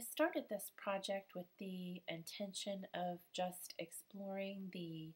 I started this project with the intention of just exploring the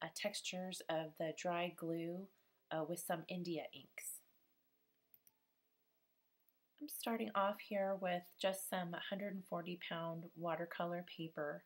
uh, textures of the dry glue uh, with some India inks. I'm starting off here with just some 140 pound watercolor paper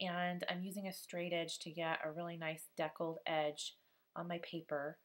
and I'm using a straight edge to get a really nice deckled edge on my paper.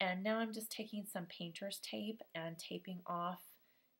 And now I'm just taking some painter's tape and taping off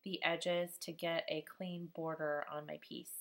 the edges to get a clean border on my piece.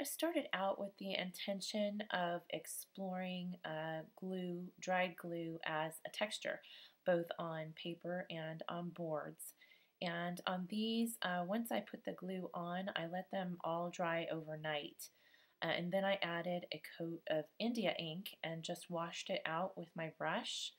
I started out with the intention of exploring uh, glue, dried glue as a texture, both on paper and on boards. And on these, uh, once I put the glue on, I let them all dry overnight. Uh, and then I added a coat of India ink and just washed it out with my brush.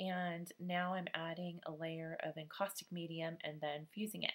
And now I'm adding a layer of encaustic medium and then fusing it.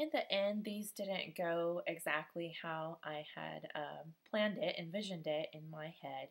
In the end, these didn't go exactly how I had um, planned it, envisioned it in my head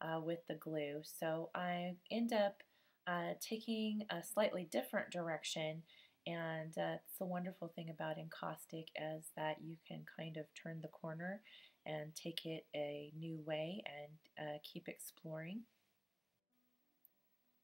uh, with the glue. So I end up uh, taking a slightly different direction. And uh, it's the wonderful thing about encaustic is that you can kind of turn the corner and take it a new way and uh, keep exploring.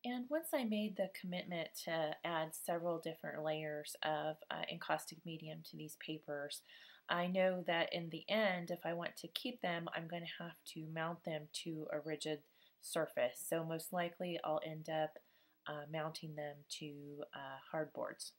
And once I made the commitment to add several different layers of uh, encaustic medium to these papers, I know that in the end, if I want to keep them, I'm going to have to mount them to a rigid surface. So most likely I'll end up uh, mounting them to uh, hardboards.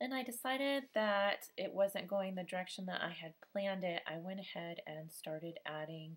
And I decided that it wasn't going the direction that I had planned it. I went ahead and started adding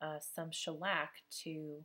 uh, some shellac to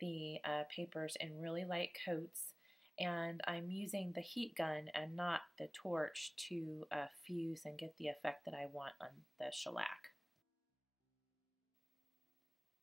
the uh, papers in really light coats and I'm using the heat gun and not the torch to uh, fuse and get the effect that I want on the shellac.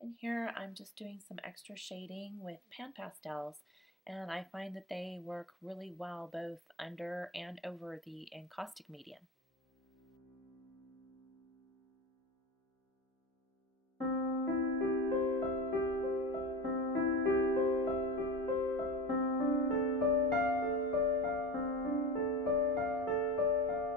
And here I'm just doing some extra shading with pan pastels and I find that they work really well both under and over the encaustic medium.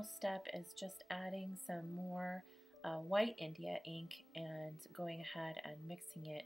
Final step is just adding some more uh, white India ink and going ahead and mixing it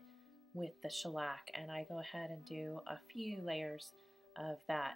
with the shellac and I go ahead and do a few layers of that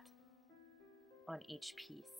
on each piece.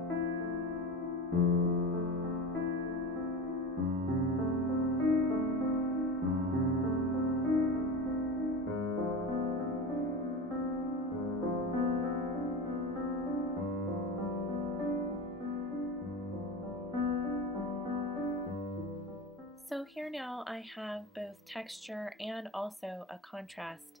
So here now I have both texture and also a contrast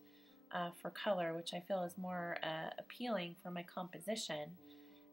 uh, for color, which I feel is more uh, appealing for my composition.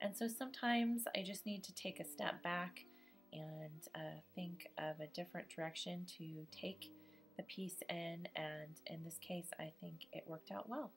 And so sometimes I just need to take a step back and uh, think of a different direction to take the piece in, and in this case, I think it worked out well.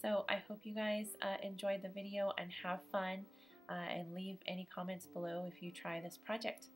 So I hope you guys uh, enjoyed the video and have fun, uh, and leave any comments below if you try this project.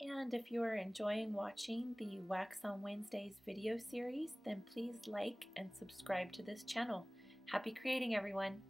And if you are enjoying watching the Wax on Wednesdays video series, then please like and subscribe to this channel. Happy creating, everyone!